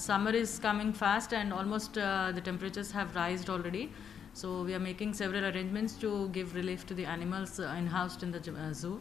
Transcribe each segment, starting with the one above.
summer is coming fast and almost uh, the temperatures have rised already. So we are making several arrangements to give relief to the animals uh, in-housed in the uh, zoo.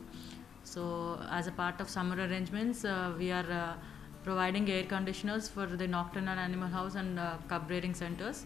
So as a part of summer arrangements, we are providing air conditioners for the nocturnal animal house and uh, cub rearing centers.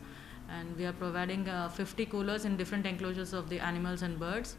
And we are providing uh, 50 coolers in different enclosures of the animals and birds.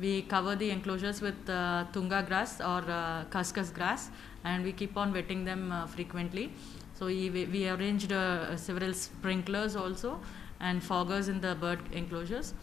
We cover the enclosures with uh, tunga grass or uh, cuscus grass and we keep on wetting them uh, frequently. So we, we arranged uh, several sprinklers also and foggers in the bird enclosures.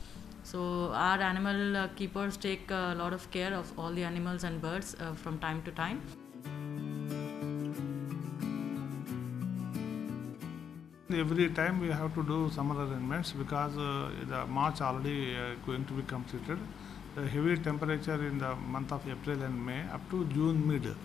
So our animal uh, keepers take a lot of care of all the animals and birds uh, from time to time. Every time we have to do summer arrangements because uh, the March already uh, going to be completed. The heavy temperature in the month of April and May up to June mid.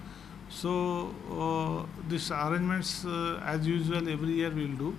So uh, these arrangements uh, as usual every year we'll do.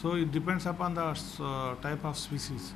So it depends upon the uh, type of species.